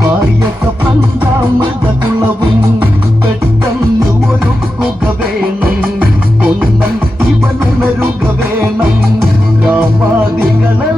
മാറിയൊക്കെ പഞ്ചാം മതകുളവും പെട്ടെന്ന് ഒരുക്കുക വേണം ഒന്നും ഇവനുണരുക വേണം രാമാദികളെ